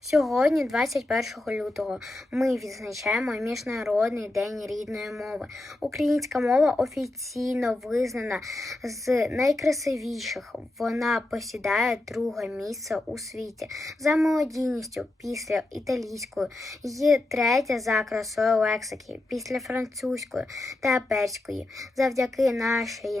Сьогодні, 21 лютого, ми відзначаємо Міжнародний день рідної мови. Українська мова офіційно визнана з найкрасивіших. Вона посідає друге місце у світі за молодійністю після італійської. Є третя за красою лексики після французької та перської. Завдяки нашої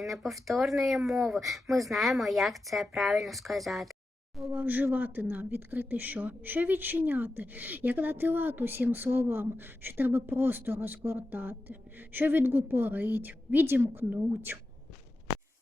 неповторної мови ми знаємо, як це правильно сказати. Слова вживати нам, відкрити що? Що відчиняти? Як дати лад усім словам, що треба просто розгортати, що відгупорить, відімкнуть.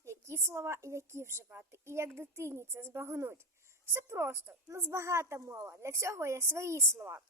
які слова і які вживати, і як дитині це збагнуть. Все просто, у нас багата мова, для всього є свої слова.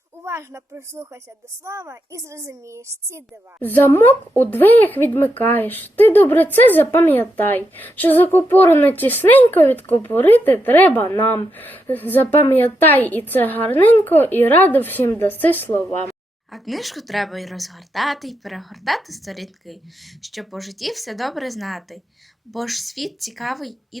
Уважно прислухайся до слова і зрозумієш ці дива. Замок у дверях відмикаєш. Ти добре це запам'ятай, що закупорене тісненько відкупорити треба нам. Запам'ятай і це гарненько, і радо всім даси словам. А книжку треба й розгортати, й перегортати сторінки, щоб по житті все добре знати, бо ж світ цікавий і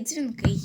дзвінкий.